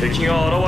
敵が現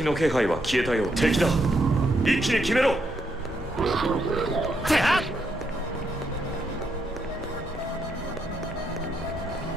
敵の気配は消えたよう。敵だ。一気に決めろ。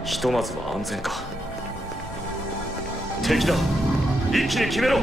ひとまずは安全か。敵だ。一気に決めろ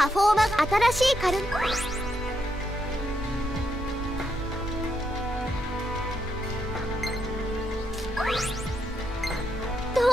パフォーマ新しいカルど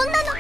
んなの？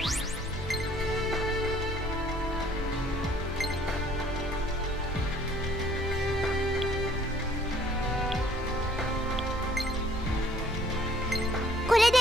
これでいい。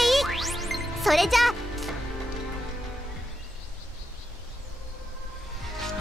それじゃ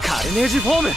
カルネージフォーム。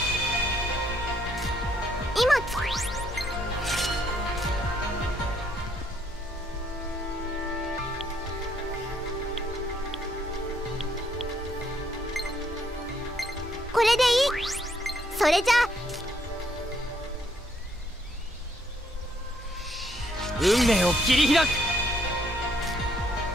切り開く。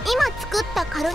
今作ったカルネ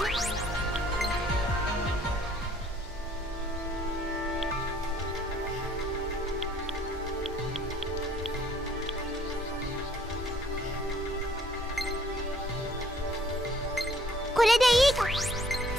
これでいいか。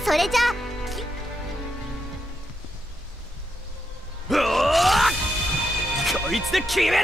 それじゃこいつで決める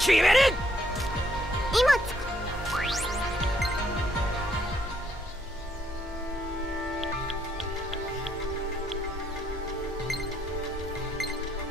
決める！今つく。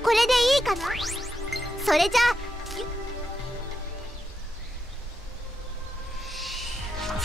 これでいいかな？それじゃ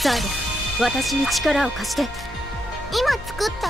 ザーレ私に力を貸して。今作った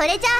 それじゃあ。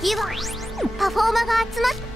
次はパフォーマーが集まっ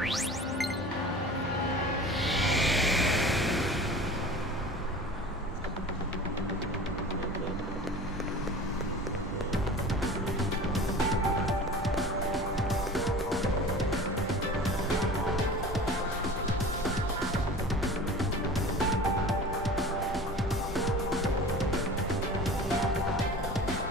Bye.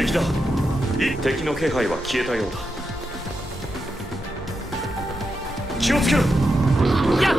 敵だ。い敵の気配は消えたようだ。気をつけろ。やっ。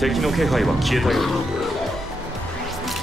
敵の気配は消えたようだ。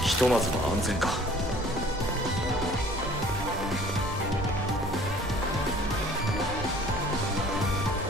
ひとまずは安全か。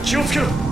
気をつけろ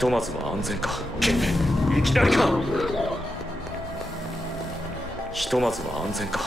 とまずは安全か。けいきなりか。ひとまずは安全か。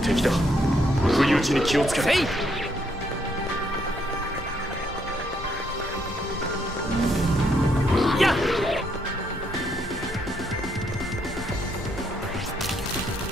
敵だ。不意打ちに気をつけろ。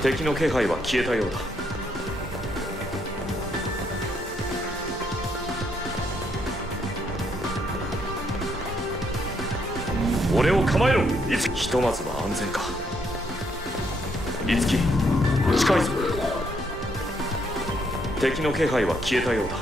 敵の気配は消えたようだ俺を構えろ。いつひとまずは安全か。いつき。近いぞ。敵の気配は消えたようだ。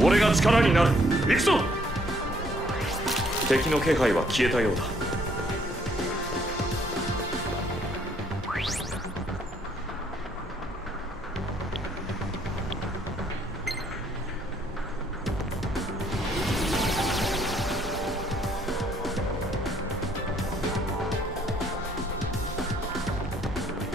俺が力になる。行くぞ。敵の気配は消えたようだ。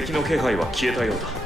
敵の気配は消えたようだ。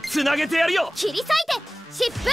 つなげてやるよ。切り裂いて疾風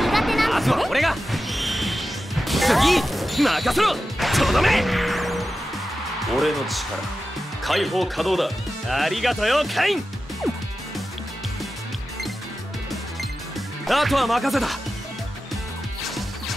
苦手なんまずは俺が。次任せろ。とどめ。俺の力解放可能だ。ありがとよカイン。あとは任せた。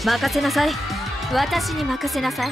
任せなさい。私に任せなさい。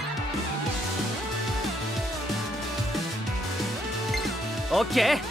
オッケー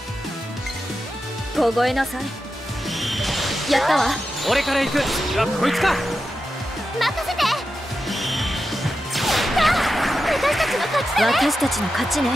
凍えなさい。やったわ。俺から行く。次はこいつか。任せて。あ私たちの勝ちだね。私たちの勝ちね。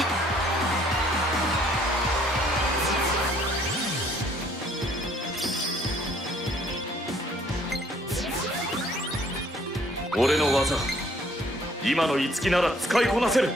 俺の技。今の樹なら使いこなせる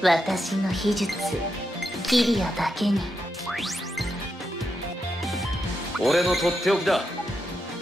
私の秘術キリアだけに。俺のとっておきだ。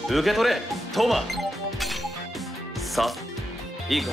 受け取れトマ。さあいいか。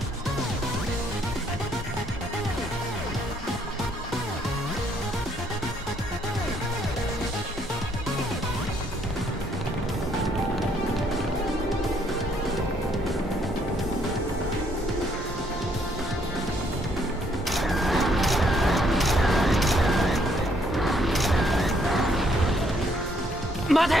待て。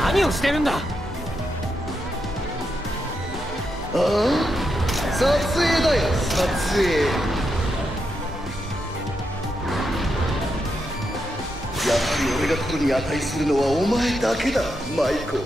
何をしてるんだ。撮影だよ撮影。やはり俺が取るに値するのはお前だけだマイコ。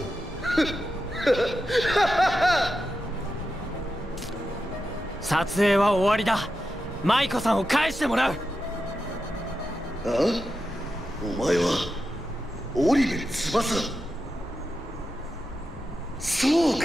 撮影は終わりだ。マイコさんを返してもらう。あ？お前は？織部翼そうか。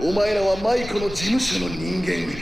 お前らはマイコの事務所の人間。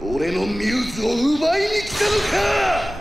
俺のミューズを奪いに来たのか。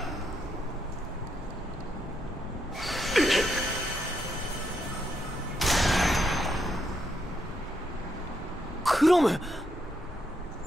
クロム。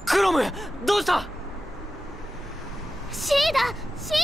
クロムどうした？シーダシー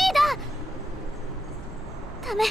ダ。ダメ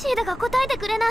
シーダが答えてくれない。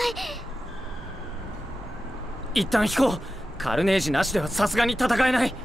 一旦引こう。カルネージなしではさすがに戦えない。こ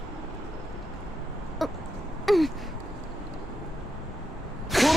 の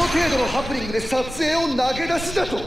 程度のハプニングで撮影を投げ出しだと。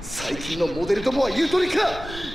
最近のモデルどもはゆとりか？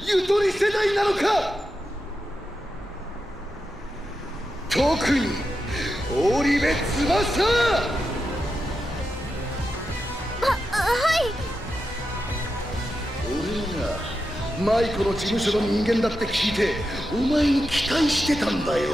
ゆとり世代なのか？特に織部翼。ははいマイコの事務所の人間だって聞いてお前に期待してたんだよ。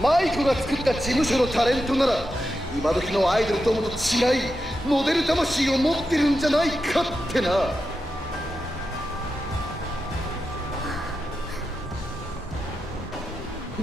マイコが作った事務所のタレントなら今時のアイドルどもと違いモデル魂を持ってるんじゃないかってな。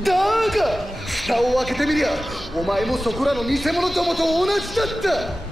だが蓋を開けてみりゃお前もそこらの偽物どもと同じだった。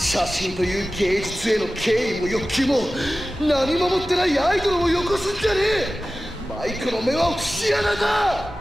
写真という芸術への敬意も欲求も何も持ってないアイドルをよこすんじゃねえ。マイクの目は節穴だ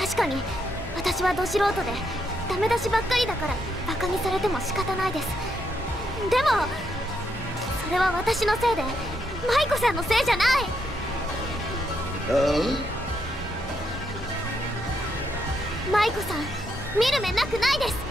確かに私はど素人でダメ出しばっかりだからバカにされても仕方ないです。でもそれは私のせいで舞子さんのせいじゃない。あ舞子さん見る目なくないです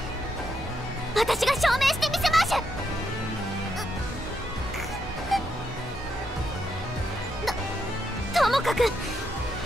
私が証明してみせます。ともかく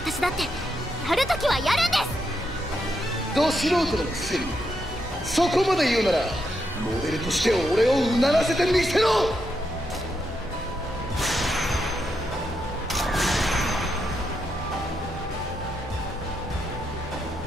私だってやるときはやるんです。ど素人のくせに。そこまで言うならモデルとして俺をうならせてみせろ。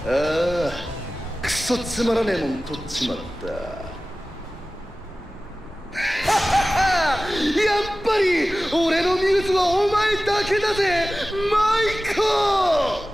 ああクソつまらねえもん取っちまった。やっぱり俺のミューズはお前だけだぜマイコ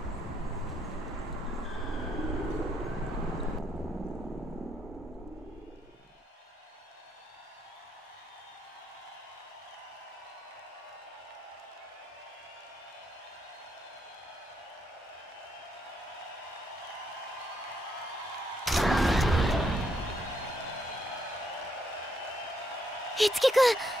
いつきくん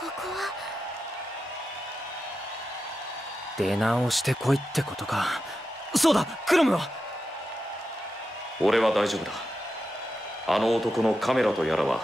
ここは。出直してこいってことか。そうだクロムは。俺は大丈夫だ。あの男のカメラとやらは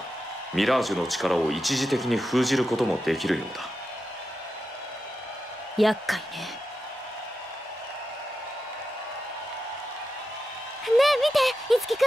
ミラージュの力を一時的に封じることもできるようだ。厄介ね。ねえ見ていつきくん。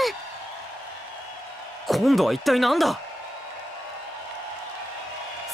今度は一体なんだ？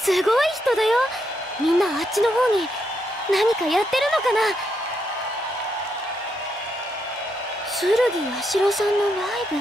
すごい人だよ。みんなあっちの方に何かやってるのかな。剣八代さんのライブ。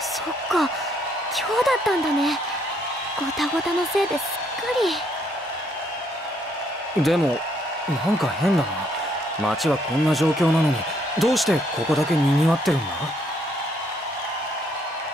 そっか。今日だったんだね。ごたごたのせいですっかでもなんか変だな。街はこんな状況なのにどうしてここだけ賑わってるんだ？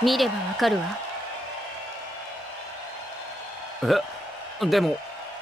見ればわかるわえでも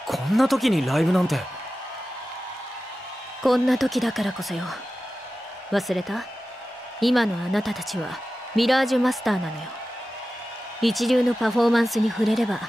こんな時にライブなんて。こんな時だからこそよ。忘れた？今のあなたたちはミラージュマスターなのよ。一流のパフォーマンスに触れれば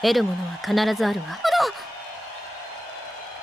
得るものは必ずあるわ。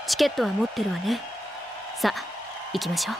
チケットは持ってるわね。さあ行きましょう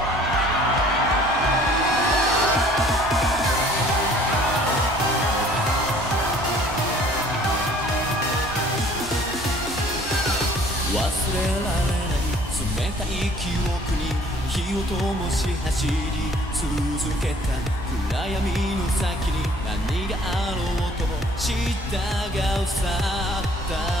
うさた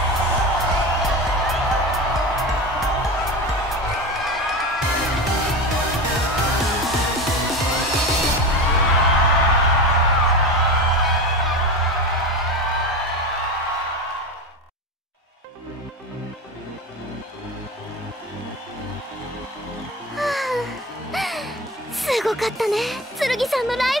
ったね剣さんのライ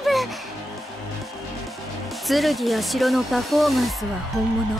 ブ。剣や城のパフォーマンスは本物。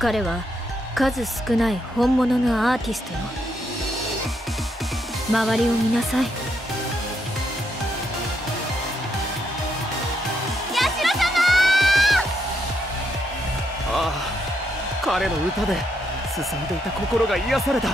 彼は数少ない本物のアーティストよ。周りを見なさい。彼の歌で進んでいた心が癒された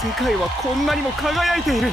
世界はこんなにも輝いている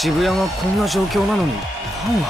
渋谷がこんな状況なのにファンは？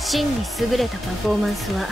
真に優れたパフォーマンスは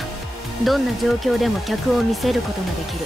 どんな状況でも客を見せることができる。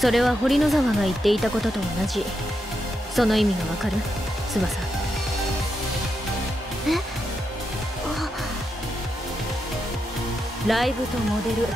それは堀野沢が言っていたことと同じ。その意味がわかる？翼。ライブとモデル。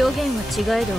表現は違えど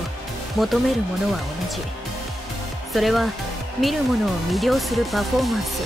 求めるものは同じ。それは見る者を魅了するパフォーマンス。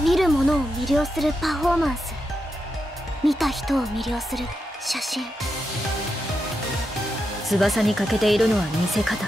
見る者を魅了するパフォーマンス。見た人を魅了する写真。翼に欠けているのは見せ方。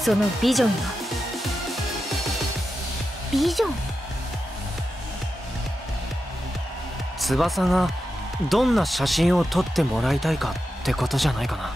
そのビジョンよビジョン？翼がどんな写真を撮ってもらいたいかってことじゃないかな。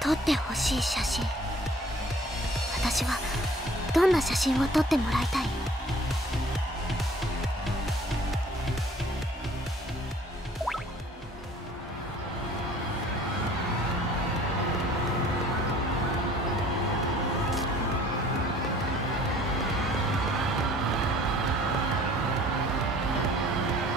撮ってほしい写真。私はどんな写真を撮ってもらいたい？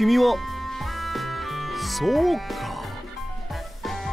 君は。そうか。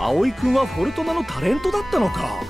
葵君はフォルトナのタレントだったのか。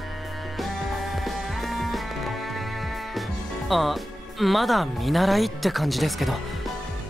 あまだ見習いって感じですけど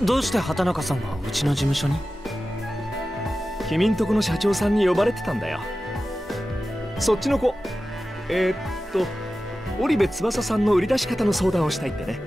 どうして畑中さんがうちの事務所に？君んとこの社長さんに呼ばれてたんだよ。そっちの子。えー、っと織部翼さんの売り出し方の相談をしたいってね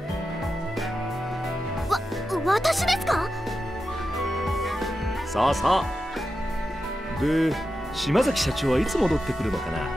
さあさあで島崎社長はいつ戻ってくるのかな？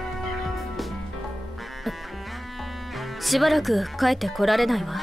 しばらく帰ってこられないわ。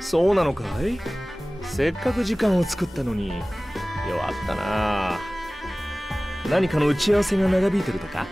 そうなのかい？せっかく時間を作ったのに。弱ったな。何かの打ち合わせが長引いてるとか？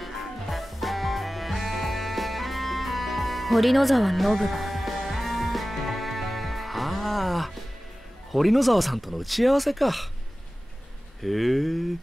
堀野沢信が堀野沢さんとの打ち合わせか。へえ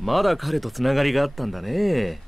まだ彼とつながりがあったんだね。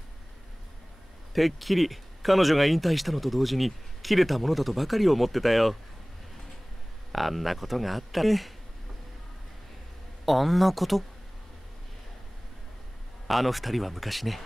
てっきり彼女が引退したのと同時に切れたものだとばかり思ってたよ。あんなことがあったね。あんなこと？あの二人は昔ね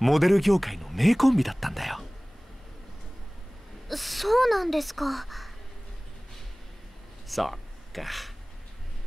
モデル業界の名コンビだったんだよ。そうなんですか。そっか。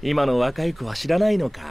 今の若い子は知らないのか。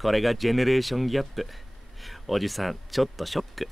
これがジェネレーションギャップ。おじさんちょっとショック。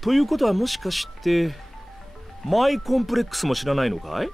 ということはもしかしてマイコンプレックスも知らないのかい？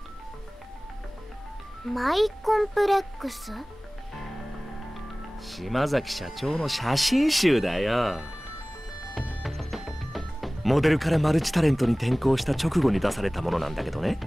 マイコンプレックス？島崎社長の写真集だよ。モデルからマルチタレントに転向した直後に出されたものなんだけどね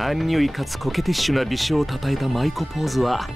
アンニュイかつコケティッシュな美少をたたえたマイコポーズは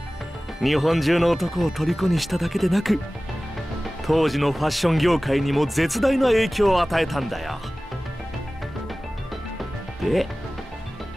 日本中の男を虜にしただけでなく当時のファッション業界にも絶大な影響を与えたんだよ。で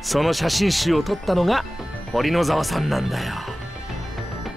その写真集を撮ったのが堀野沢さんなんだよ。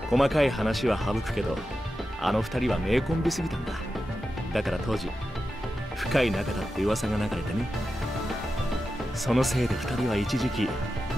細かい話は省くけどあの二人は名コンビすぎたんだ。だから当時深い仲だって噂が流れてね。そのせいで二人は一時期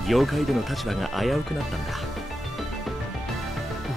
業界での立場が危うくなったんだ。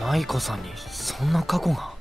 舞子さんにそんな過去が？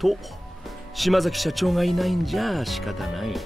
と島崎社長がいないんじゃ仕方ない。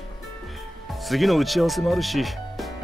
次の打ち合わせもあるし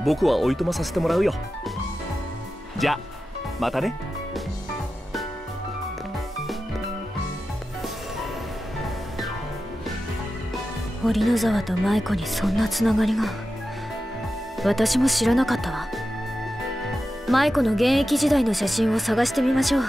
僕はおいとまさせてもらうよ。じゃまたね。堀野沢と舞子にそんなつながりが私も知らなかったわ。舞子の現役時代の写真を探してみましょう。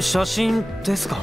写真ですか？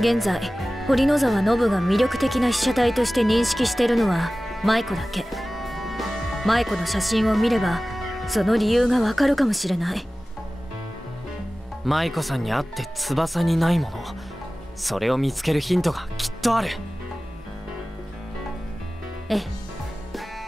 現在堀野沢ノブが魅力的な被写体として認識してるのは舞子だけ。舞子の写真を見ればその理由がわかるかもしれない。舞子さんに会って翼にないもの。それを見つけるヒントがきっとあるええ。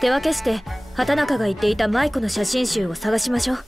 手分けして畑中が言っていた舞子の写真集を探しましょう。